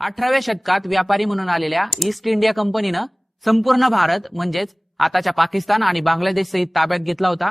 अठराव्या शतकात व्यापारी म्हणून आलेल्या ईस्ट इंडिया कंपनीनं संपूर्ण भारत म्हणजेच आताच्या पाकिस्तान आणि बांगलादेश सहित ताब्यात घेतला होता.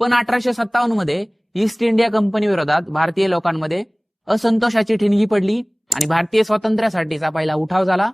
पण अठराशे सत्तावन्नमध्ये ईस्ट इंडिया कंपनी विरोधात भारतीय लोकांमध्ये असंतोषाची ठिणगी पडली आणि भारतीय स्वातंत्र्यासाठीचा पहिला उठाव झाला.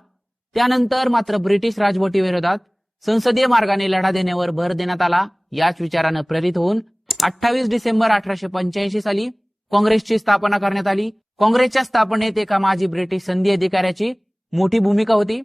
त्यानंतर मात्र ब्रिटिश राजवटी विरोधात संसदीय मार्गाने लढा देण्यावर भर देण्यात आला. याच विचारानं प्रेरित होऊन अठ्ठावीस डिसेंबर अठराशे पंच्याऐंशी साली काँग्रेसची स्थापना करण्यात आली. काँग्रेसच्या स्थापनेत एका माजी ब्रिटिश संधी अधिकाऱ्याची मोठी भूमिका होती.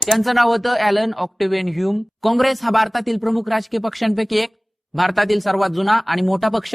त्यांचं नाव होतं ॲलन ऑक्टिवेन ह्यूम. काँग्रेस हा भारतातील प्रमुख राजकीय पक्षांपैकी एक भारतातील सर्वात जुना आणि मोठा पक्ष.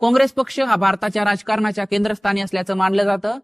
काँग्रेस पक्ष हा भारताच्या राजकारणाच्या केंद्रस्थानी असल्याचं मानलं जातं.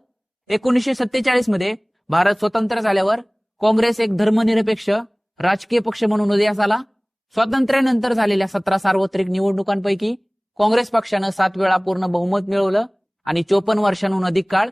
एकोणीसशे सत्तेचाळीसमध्ये भारत स्वतंत्र झाल्यावर काँग्रेस एक धर्मनिरपेक्ष राजकीय पक्ष म्हणून उदयास आला. स्वातंत्र्यानंतर झालेल्या सतरा सार्वत्रिक निवडणुकांपैकी काँग्रेस पक्षानं सात वेळा पूर्ण बहुमत मिळवलं. आणि चोपन्न वर्षांहून अधिक काळ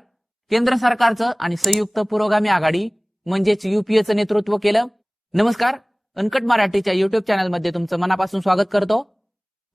केंद्र सरकारचं आणि संयुक्त पुरोगामी आघाडी म्हणजेच युपीएचं नेतृत्व केलं. नमस्कार अनकट मराठीच्या युट्यूब चॅनलमध्ये तुमचं मनापासून स्वागत करतो.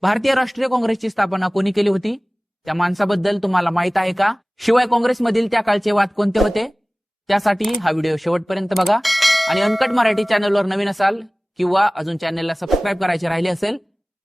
भारतीय राष्ट्रीय काँग्रेसची स्थापना कोणी केली होती? त्या माणसाबद्दल तुम्हाला माहीत आहे का? शिवाय काँग्रेसमधील त्या काळचे वाद कोणते होते? त्यासाठी हा व्हिडिओ शेवटपर्यंत बघा. आणि अनकट मराठी चॅनलवर नवीन असाल किंवा अजून चॅनलला सबस्क्राईब करायचे राहिले असेल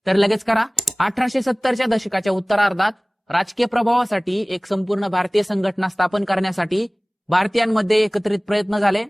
तर लगेच करा. अठराशे सत्तरच्या दशकाच्या उत्तरार्धात राजकीय प्रभावासाठी एक संपूर्ण भारतीय संघटना स्थापन करण्यासाठी भारतीयांमध्ये एकत्रित प्रयत्न झाले.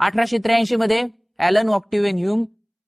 अठराशे त्र्याऐंशी मध्ये ॲलन ऑक्टिव्हेन ह्यूम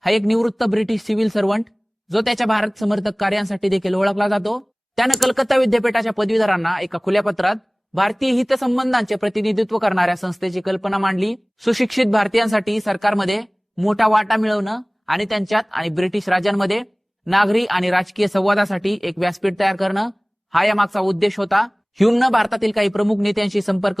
हा एक निवृत्त ब्रिटिश सिव्हिल सर्वंट जो त्याच्या भारत समर्थक कार्यांसाठी देखील ओळखला जातो. त्यानं कलकत्ता विद्यापीठाच्या पदवीधरांना एका खुल्या पत्रात भारतीय हितसंबंधांचे प्रतिनिधित्व करणाऱ्या संस्थेची कल्पना मांडली. सुशिक्षित भारतीयांसाठी सरकारमध्ये मोठा वाटा मिळवणं आणि त्यांच्यात आणि ब्रिटिश राज्यांमध्ये नागरी आणि राजकीय संवादासाठी एक व्यासपीठ तयार करणं हा या मागचा उद्देश होता. ह्युमनं भारतातील काही प्रमुख नेत्यांशी संपर्क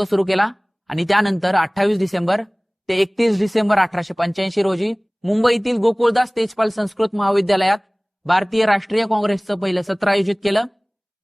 सुरू केला आणि त्यानंतर अठ्ठावीस डिसेंबर ते एकतीस डिसेंबर अठराशे पंच्याऐंशी रोजी मुंबईतील गोकुळदास तेजपाल संस्कृत महाविद्यालयात भारतीय राष्ट्रीय काँग्रेसचं पहिलं सत्र आयोजित केलं.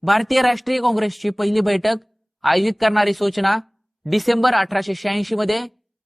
भारतीय राष्ट्रीय काँग्रेसची पहिली बैठक आयोजित करणारी सूचना डिसेंबर अठराशे शहाऐंशी मध्ये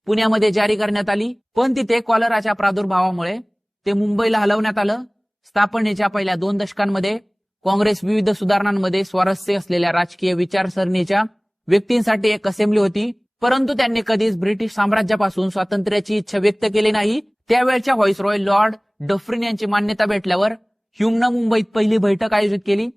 पुण्यामध्ये जारी करण्यात आली. पण तिथे कॉलराच्या प्रादुर्भावामुळे ते मुंबईला हलवण्यात आलं. स्थापनेच्या पहिल्या दोन दशकांमध्ये काँग्रेस विविध सुधारणांमध्ये स्वारस्य असलेल्या राजकीय विचारसरणीच्या व्यक्तींसाठी एक असेंब्ली होती. परंतु त्यांनी कधीच ब्रिटिश साम्राज्यापासून स्वातंत्र्याची इच्छा व्यक्त केली नाही. त्यावेळच्या व्हॉइसरॉय लॉर्ड डफरिन यांची मान्यता भेटल्यावर ह्युमनं मुंबईत पहिली बैठक आयोजित केली.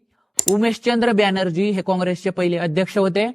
उमेशचंद्र बॅनर्जी हे काँग्रेसचे पहिले अध्यक्ष होते.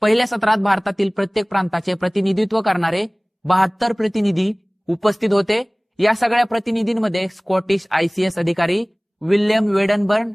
पहिल्या सत्रात भारतातील प्रत्येक प्रांताचे प्रतिनिधित्व करणारे बहात्तर प्रतिनिधी उपस्थित होते. या सगळ्या प्रतिनिधींमध्ये स्कॉटिश आयसीएस अधिकारी विल्यम वेडनबर्न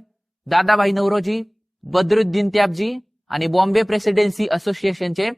दादाभाई नवरोजी बद्रुद्दीन त्याबजी आणि बॉम्बे प्रेसिडेन्सी असोसिएशनचे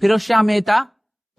फिरोजशाह मेहता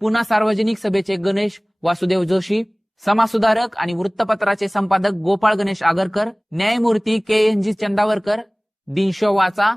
पुन्हा सार्वजनिक सभेचे गणेश वासुदेव जोशी समाजसुधारक आणि वृत्तपत्राचे संपादक गोपाळ गणेश आगरकर न्यायमूर्ती K N G Chandavarkar Dinshaw Wacha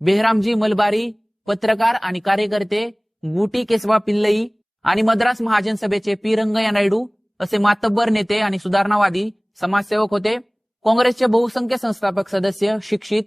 Behramji Malabari पत्रकार आणि कार्यकर्ते गुटी केसवा पिल्लई आणि मद्रास महाजन सभेचे पी रंगय्या नायडू असे मातब्बर नेते आणि सुधारणावादी समाजसेवक होते. काँग्रेसचे बहुसंख्य संस्थापक सदस्य शिक्षित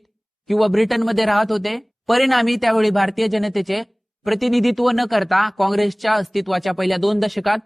किंवा ब्रिटनमध्ये राहत होते परिणामी त्यावेळी भारतीय जनतेचे प्रतिनिधित्व न करता काँग्रेसच्या अस्तित्वाच्या पहिल्या दोन दशकात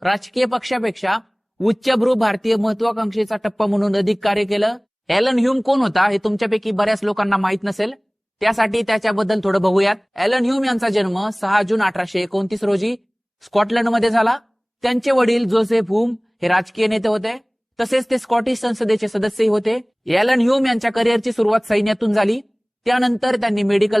राजकीय पक्षापेक्षा उच्चभ्रू भारतीय महत्वाकांक्षेचा टप्पा म्हणून अधिक कार्य केलं. एलन ह्यूम कोण होता हे तुमच्यापैकी बऱ्याच लोकांना माहीत नसेल. त्यासाठी त्याच्याबद्दल थोडं बघूयात. एलन ह्यूम यांचा जन्म सहा जून अठराशे एकोणतीस रोजी स्कॉटलंडमध्ये झाला. त्यांचे वडील जोसेफ हुम हे राजकीय नेते होते. तसेच ते स्कॉटिश संसदेचे सदस्यही होते. एलन ह्यूम यांच्या करिअरची सुरुवात सैन्यातून झाली. त्यानंतर त्यांनी मेडिकल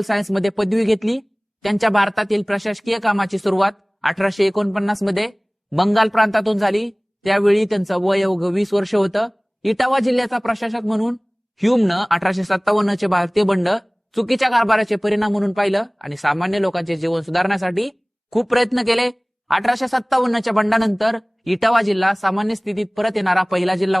सायन्समध्ये पदवी घेतली. त्यांच्या भारतातील प्रशासकीय कामाची सुरुवात अठराशे एकोणपन्नासमध्ये बंगाल प्रांतातून झाली. त्यावेळी त्यांचं वय अवघं वीस वर्ष होतं. इटावा जिल्ह्याचा प्रशासक म्हणून ह्यूमनं अठराशे सत्तावन्नचे भारतीय बंड चुकीच्या कारभाराचे परिणाम म्हणून पाहिलं आणि सामान्य लोकांचे जीवन सुधारण्यासाठी खूप प्रयत्न केले. अठराशे सत्तावन्नच्या बंडानंतर इटावा जिल्हा सामान्य स्थितीत परत येणारा पहिला जिल्हा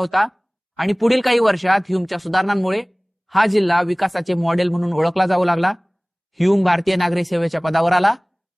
होता. आणि पुढील काही वर्षात ह्यूमच्या सुधारणांमुळे हा जिल्हा विकासाचे मॉडेल म्हणून ओळखला जाऊ लागला. ह्यूम भारतीय नागरी सेवेच्या पदावर आला.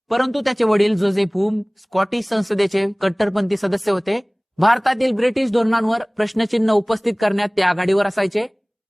परंतु त्याचे वडील जोझेफ हुम स्कॉटिश संसदेचे कट्टरपंथी सदस्य होते. भारतातील ब्रिटिश धोरणांवर प्रश्नचिन्ह उपस्थित करण्यात ते आघाडीवर असायचे.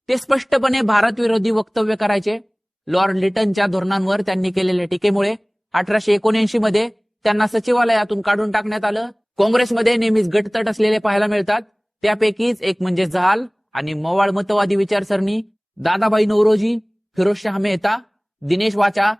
ते स्पष्टपणे भारत विरोधी वक्तव्य करायचे. लॉर्ड लिटनच्या धोरणांवर त्यांनी केलेल्या टीकेमुळे अठराशे एकोणऐंशी मध्ये त्यांना सचिवालयातून काढून टाकण्यात आलं. काँग्रेसमध्ये नेहमीच गटतट असलेले पाहायला मिळतात. त्यापैकीच एक म्हणजे जहाल आणि मवाळ मतवादी विचारसरणी दादाबाई नवरोजी फिरोजशाह मेहता दिनेश वाचा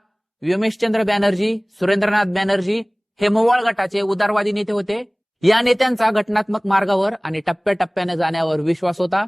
व्योमेशचंद्र बॅनर्जी सुरेंद्रनाथ बॅनर्जी हे मोवाळ गटाचे उदारवादी नेते होते. या नेत्यांचा घटनात्मक मार्गावर आणि टप्प्याटप्प्याने जाण्यावर विश्वास होता.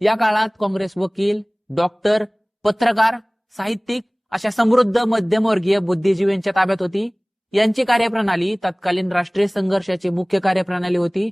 या काळात काँग्रेस वकील डॉक्टर पत्रकार साहित्यिक अशा समृद्ध मध्यमवर्गीय बुद्धिजीवींच्या ताब्यात होती. यांची कार्यप्रणाली तत्कालीन राष्ट्रीय संघर्षाची मुख्य कार्यप्रणाली होती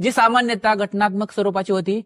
जी सामान्यतः घटनात्मक स्वरूपाची होती.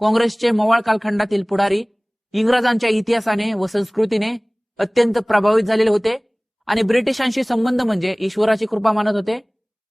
काँग्रेसचे मवाळ कालखंडातील पुढारी इंग्रजांच्या इतिहासाने व संस्कृतीने अत्यंत प्रभावित झालेले होते आणि ब्रिटिशांशी संबंध म्हणजे ईश्वराची कृपा मानत होते.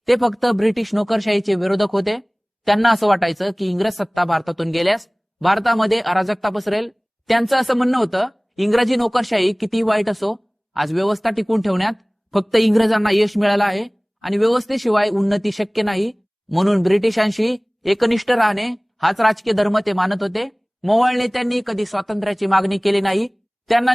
ते फक्त ब्रिटिश नोकरशाहीचे विरोधक होते. त्यांना असं वाटायचं की इंग्रज सत्ता भारतातून गेल्यास भारतामध्ये अराजकता पसरेल. त्यांचं असं म्हणणं होतं इंग्रजी नोकरशाही किती वाईट असो आज व्यवस्था टिकून ठेवण्यात फक्त इंग्रजांना यश मिळालं आहे आणि व्यवस्थेशिवाय उन्नती शक्य नाही. म्हणून ब्रिटिशांशी एकनिष्ठ राहणे हाच राजकीय धर्म ते मानत होते. मोवाळ नेत्यांनी कधी स्वातंत्र्याची मागणी केली नाही. त्यांना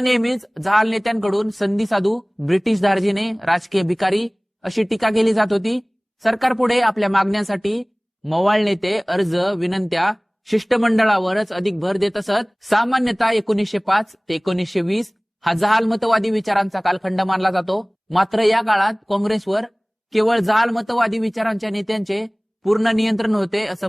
नेहमीच जहाल नेत्यांकडून संधी साधू ब्रिटिश दार्जीने राजकीय भिकारी अशी टीका केली जात होती. सरकारपुढे आपल्या मागण्यांसाठी मवाळ नेते अर्ज विनंत्या शिष्टमंडळावरच अधिक भर देत असत. सामान्यतः एकोणीसशे पाच ते एकोणीसशे वीस हा जहालमतवादी विचारांचा कालखंड मानला जातो. मात्र या काळात काँग्रेसवर केवळ जहालमतवादी विचारांच्या नेत्यांचे पूर्ण नियंत्रण होते असं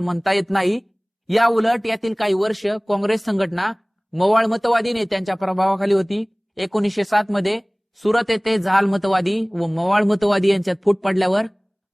म्हणता येत नाही. या उलट यातील काही वर्ष काँग्रेस संघटना मवाळ मतवादी नेत्यांच्या प्रभावाखाली होती. एकोणीसशे सात मध्ये सुरत येथे जहालमतवादी व मवाळमतवादी यांच्यात फूट पडल्यावर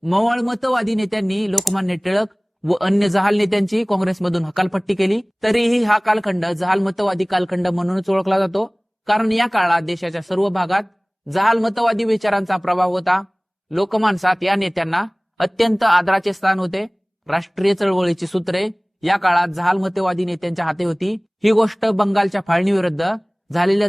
मवाळमतवादी नेत्यांनी लोकमान्य टिळक व अन्य जहाल नेत्यांची काँग्रेसमधून हकालपट्टी केली. तरीही हा कालखंड जहालमतवादी कालखंड म्हणूनच ओळखला जातो. कारण या काळात देशाच्या सर्व भागात जहाल मतवादी विचारांचा प्रभाव होता. लोकमानसात या नेत्यांना अत्यंत आदराचे स्थान होते. राष्ट्रीय चळवळीची सूत्रे या काळात जहाल मतवादी नेत्यांच्या हाती होती. ही गोष्ट बंगालच्या फाळणीविरुद्ध झालेल्या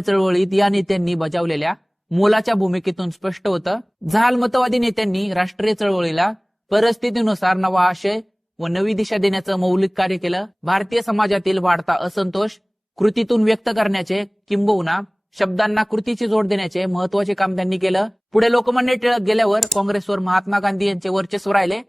चळवळीत या नेत्यांनी बजावलेल्या मोलाच्या भूमिकेतून स्पष्ट होतं. जहाल मतवादी नेत्यांनी राष्ट्रीय चळवळीला परिस्थितीनुसार नवा आशय व नवी दिशा देण्याचं मौलिक कार्य केलं. भारतीय समाजातील वाढता असंतोष कृतीतून व्यक्त करण्याचे किंबहुना शब्दांना कृतीची जोड देण्याचे महत्त्वाचे काम त्यांनी केलं. पुढे लोकमान्य टिळक गेल्यावर काँग्रेसवर महात्मा गांधी यांचे वर्चस्व राहिले.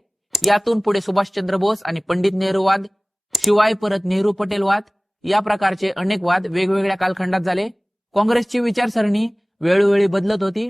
यातून पुढे सुभाषचंद्र बोस आणि पंडित नेहरूवाद शिवाय परत नेहरू पटेलवाद या प्रकारचे अनेक वाद वेगवेगळ्या कालखंडात झाले. काँग्रेसची विचारसरणी वेळोवेळी बदलत होती.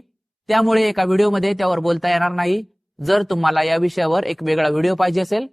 त्यामुळे एका व्हिडिओमध्ये त्यावर बोलता येणार नाही. जर तुम्हाला या विषयावर एक वेगळा व्हिडिओ पाहिजे असेल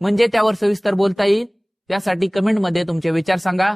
म्हणजे त्यावर सविस्तर बोलता येईल. त्यासाठी कमेंटमध्ये तुमचे विचार सांगा.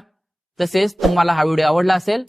तसेच तुम्हाला हा व्हिडिओ आवडला असेल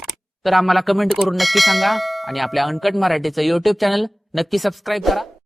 तर आम्हाला कमेंट करून नक्की सांगा आणि आपल्या अनकट मराठीचं युट्यूब चॅनल नक्की सबस्क्राईब करा.